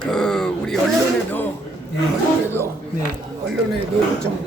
그 우리 언론에도 언론에도 네. 언론에도 좀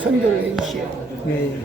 선교를 해주시오. 예.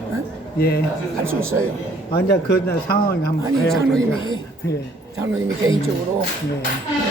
예. 할 수 있어요. 아, 이제 그 상황 한번 아니 봐야 장로님이 예. 장로님이 개인적으로 네.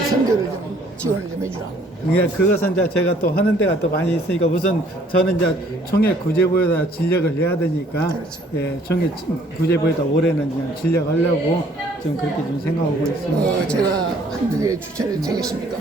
선교를 좀 지원을 좀 해주라. 예, 그것은 이제 제가 또 하는 데가 또 많이 있으니까 우선 저는 이제 총회 구제부에다 진력을 내야 되니까 예, 총회 구제부에다 올해는 그냥 진력하려고 좀 그렇게 좀 생각하고 있습니다. 어, 제가 한두 개 추천해 드리겠습니까?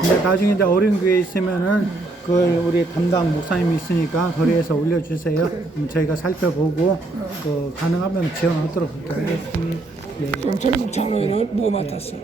근데 나중에 이제 어린 교회 있으면은 그 우리 담당 목사님이 있으니까 거리에서 올려주세요. 그럼 저희가 살펴보고 그 가능하면 지원하도록 하겠습니다. 예. 그럼 전국 장로회는 뭐 맡았어?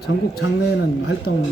전국 장례는 활동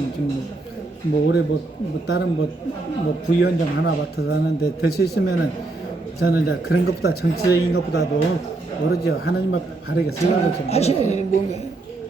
좀뭐 올해 뭐, 뭐 다른 뭐, 뭐 부위원장 하나 맡아서 하는데 될 수 있으면은 저는 이제 그런 것보다 정치적인 것보다도 오로지 하나님 앞 바르게 쓰려고 좀 하시는 일은 뭔가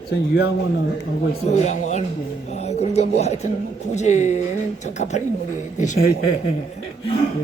저는 유양원을 하고 있어요. 요양원. 아, 그러니까 뭐 하여튼 구제는 적합한 인물이 되시고 예, 예,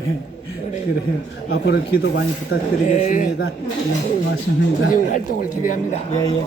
예. 그래요. 앞으로 기도 많이 부탁드리겠습니다. 예, 고맙습니다. 구제 활동을 기대합니다. 예, 예.